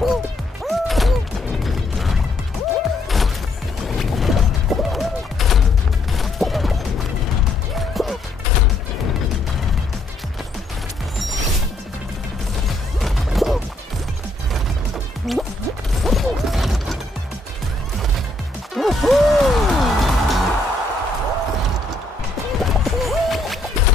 Woo!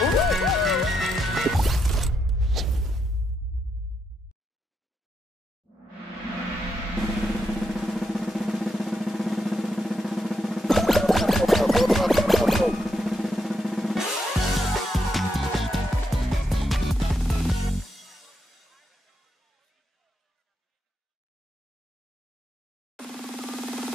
Woo!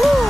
Woo!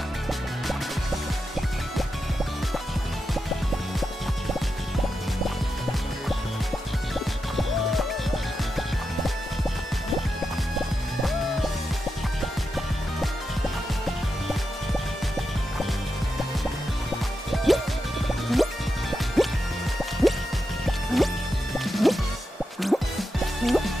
嗯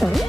응?